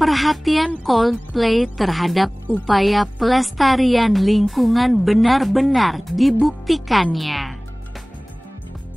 Perhatian Coldplay terhadap upaya pelestarian lingkungan benar-benar dibuktikannya.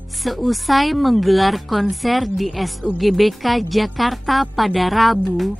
Seusai menggelar konser di SUGBK Jakarta pada Rabu,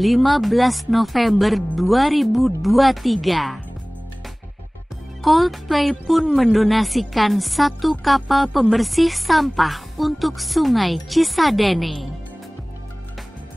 15 November 2023. Coldplay pun mendonasikan satu kapal pembersih sampah untuk Sungai Cisadane.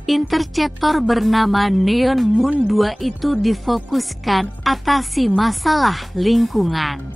Interceptor bernama Neon Moon 2 itu difokuskan atasi masalah lingkungan.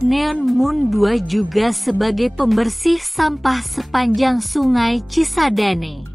Neon Moon 2 juga sebagai pembersih sampah sepanjang sungai Cisadane.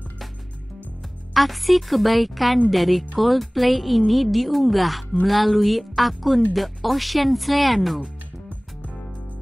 Aksi kebaikan dari Coldplay ini diunggah melalui akun The Ocean Sleanu.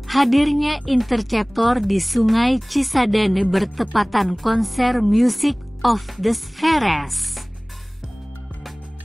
Hadirnya Interceptor di Sungai Cisadane bertepatan konser Music of the Spheres.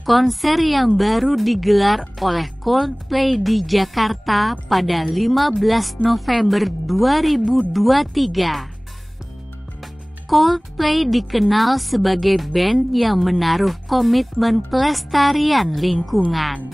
Konser yang baru digelar oleh Coldplay di Jakarta pada 15 November 2023 Coldplay dikenal sebagai band yang menaruh komitmen pelestarian lingkungan.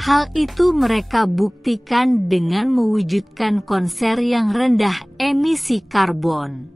Hal itu mereka buktikan dengan mewujudkan konser yang rendah emisi karbon.